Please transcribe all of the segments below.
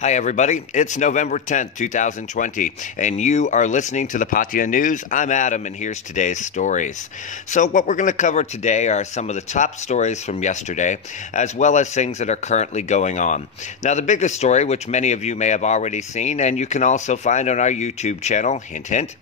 Hi, everybody. It's November 10th, 2020, and you are listening to the Pattaya News. I'm Adam, and here's today's stories. So, what we're going to cover today are some of the top stories from yesterday, as well as things that are currently going on. Now, the biggest story, which many of you may have already seen, and you can also find on our YouTube channel, hint, hint,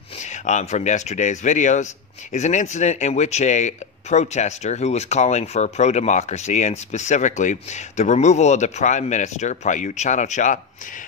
um, from yesterday's videos, is an incident in which a protester who was calling for pro democracy and specifically the removal of the prime minister, Prayut Chan-o-cha,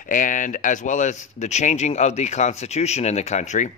and as well as the changing of the constitution in the country.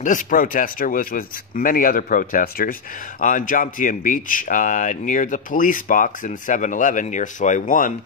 This protester was with many other protesters on Jomtien Beach uh, near the police box in 7 Eleven near Soi 1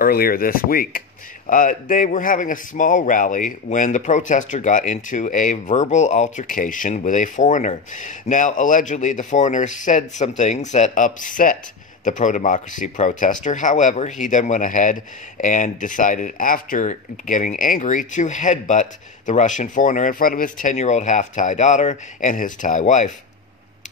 earlier this week. Uh, they were having a small rally when the protester got into a verbal altercation with a foreigner. Now, allegedly, the foreigner said some things that upset the pro democracy protester. However, he then went ahead and decided, after getting angry, to headbutt the Russian foreigner in front of his 10 year old half Thai daughter and his Thai wife.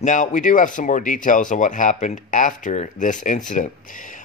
Now, we do have some more details on what happened after this incident.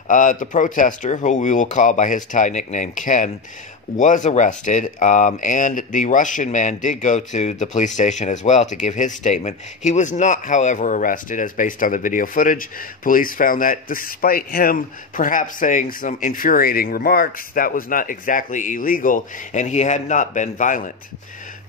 Uh, the protester, who we will call by his Thai nickname Ken, was arrested, um, and the Russian man did go to the police station as well to give his statement. He was not, however, arrested, as based on the video footage. Police found that despite him perhaps saying some infuriating remarks, that was not exactly illegal, and he had not been violent.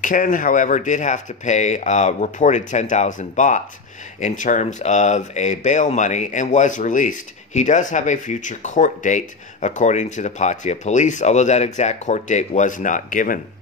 Ken, however, did have to pay uh, reported 10,000 baht in terms of a bail money and was released. He does have a future court date, according to the Pattaya police, although that exact court date was not given.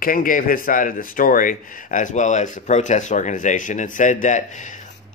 Ken gave his side of the story, as well as the protest organization, and said that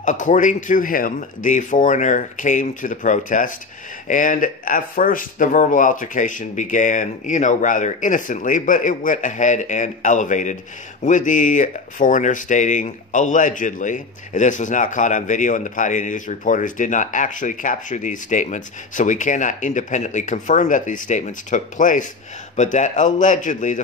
According to him, the foreigner came to the protest, and at first the verbal altercation began, you know, rather innocently, but it went ahead and elevated, with the foreigner stating, allegedly, this was not caught on video, and the Pattaya News reporters did not actually capture these statements, so we cannot independently confirm that these statements took place, but that allegedly the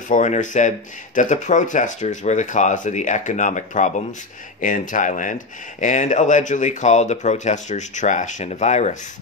foreigner said that the protesters were the cause of the economic problems in Thailand, and allegedly called the protesters trash and a virus.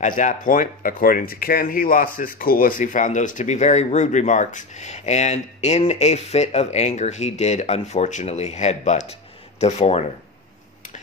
At that point, according to Ken, he lost his cool as he found those to be very rude remarks, and in a fit of anger, he did unfortunately headbutt the foreigner.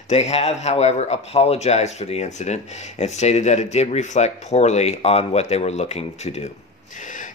They have, however, apologized for the incident and stated that it did reflect poorly on what they were looking to do.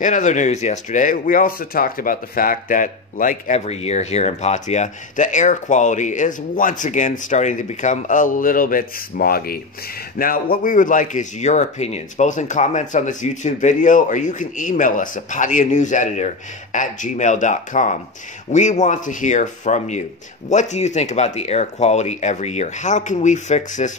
In other news yesterday, we also talked about the fact that, like every year here in Pattaya, the air quality is once again starting to become a little bit smoggy. Now, what we would like is your opinions, both in comments on this YouTube video or you can email us at pattayanewseditor at gmail.com. We want to hear from you. What do you think about the air quality every year? How can we fix this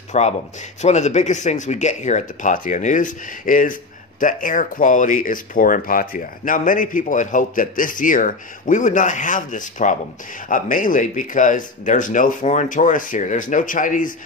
problem? It's one of the biggest things we get here at the Pattaya News is the air quality is poor in Pattaya. Now, many people had hoped that this year we would not have this problem, uh, mainly because there's no foreign tourists here. There's no Chinese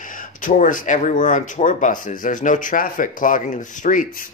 tourists everywhere on tour buses. There's no traffic clogging the streets.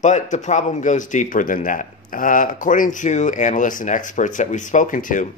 But the problem goes deeper than that. Uh, according to analysts and experts that we've spoken to,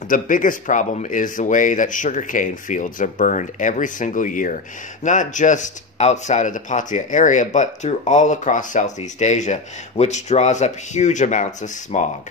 the biggest problem is the way that sugarcane fields are burned every single year, not just outside of the Pattaya area, but through all across Southeast Asia, which draws up huge amounts of smog.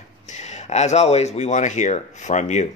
As always, we want to hear from you.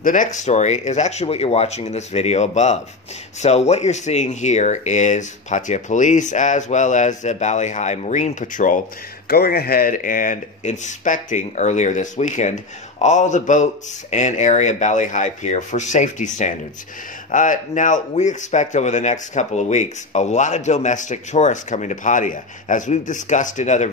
The next story is actually what you're watching in this video above. So what you're seeing here is Pattaya Police as well as the Hai Marine Patrol going ahead and inspecting earlier this weekend all the boats and area Bali Hai Pier for safety standards. Uh, now, we expect over the next couple of weeks a lot of domestic tourists coming to Pattaya. As we've discussed in other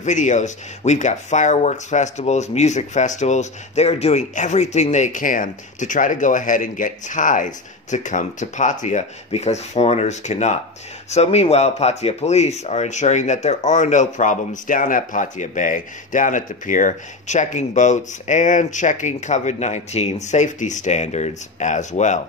videos, we've got fireworks festivals, music festivals. They are doing everything they can to try to go ahead and get Thais to come to Pattaya because foreigners cannot. So meanwhile, Pattaya police are ensuring that there are no problems down at Pattaya Bay, down at the pier, checking boats and checking COVID-19 safety standards as well.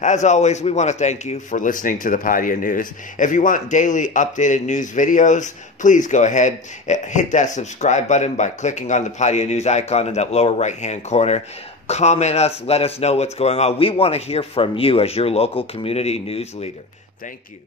As always, we want to thank you for listening to the Pattaya News. If you want daily updated news videos, please go ahead, eh, hit that subscribe button by clicking on the Pattaya News icon in that lower right hand corner comment us, let us know what's going on. We want to hear from you as your local community news leader. Thank you.